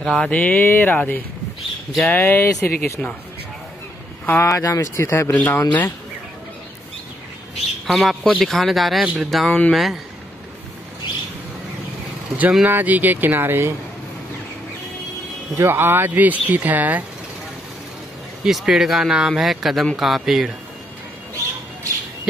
राधे राधे। जय श्री कृष्णा। आज हम स्थित है वृंदावन में। हम आपको दिखाने जा रहे हैं वृंदावन में जमुना जी के किनारे, जो आज भी स्थित है। इस पेड़ का नाम है कदम का पेड़।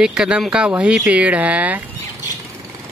एक कदम का वही पेड़ है,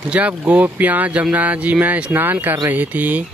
जब गोपियाँ जमुना जी में स्नान कर रही थी।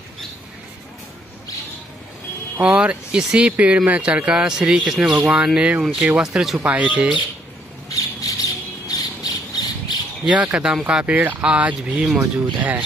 और इसी पेड़ में चढ़कर श्री कृष्ण भगवान ने उनके वस्त्र छुपाए थे। यह कदम का पेड़ आज भी मौजूद है।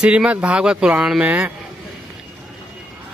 श्रीमद् भागवत पुराण में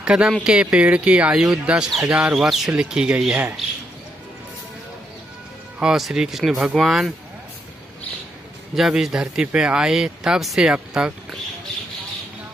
कदम के पेड़ की आयु दस हज़ार वर्ष लिखी गई है। और श्री कृष्ण भगवान जब इस धरती पर आए, तब से अब तक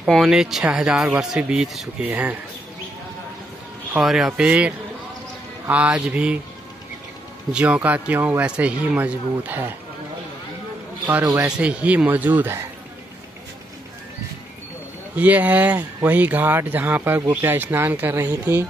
पौने छः हज़ार वर्ष बीत चुके हैं। और यह पेड़ आज भी ज्यों का त्यों वैसे ही मज़बूत है और वैसे ही मौजूद है। यह है वही घाट जहाँ पर गोपियाँ स्नान कर रही थी।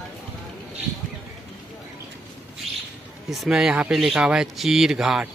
इसमें यहाँ पे लिखा हुआ है चीर घाट।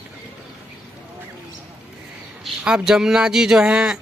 अब जमुना जी जो है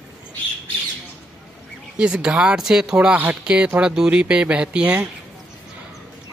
इस घाट से थोड़ा हटके, थोड़ा दूरी पे बहती हैं।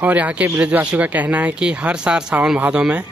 और यहाँ के ब्रजवासियों का कहना है कि हर साल सावन भादों में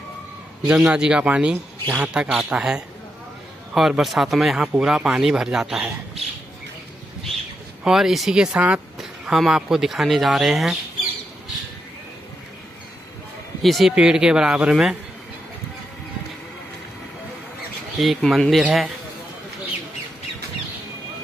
जमुना जी का पानी यहाँ तक आता है और बरसातों में यहाँ पूरा पानी भर जाता है। और इसी के साथ हम आपको दिखाने जा रहे हैं। इसी पेड़ के बराबर में एक मंदिर है।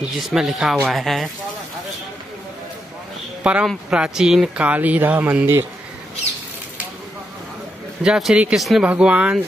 जिसमें लिखा हुआ है, परम प्राचीन कालीधा मंदिर। जब श्री कृष्ण भगवान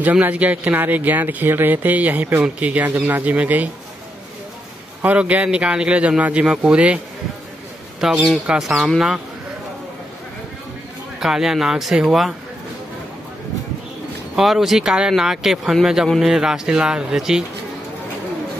जमुना जी के किनारे गेंद खेल रहे थे, यहीं पे उनकी गेंद जमुना जी में गई। और वो गेंद निकालने के लिए जमुना जी में कूदे, तब उनका सामना कालिया नाग से हुआ। और उसी कालिया नाग के फन में जब उन्होंने रासलीला रची,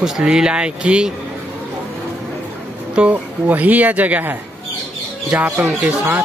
कुछ लीलाएँ की तो वही यह जगह है जहाँ पे उनके साथ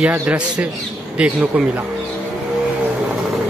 यह दृश्य देखने को मिला।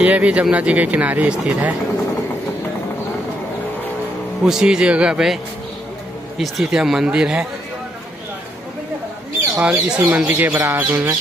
यह भी जमुना जी के किनारे स्थित है। उसी जगह पे स्थित यह मंदिर है और इसी मंदिर के बराबर में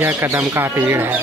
यह कदम का पेड़ है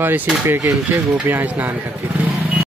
और इसी पेड़ के नीचे गोपियाँ स्नान करती थी।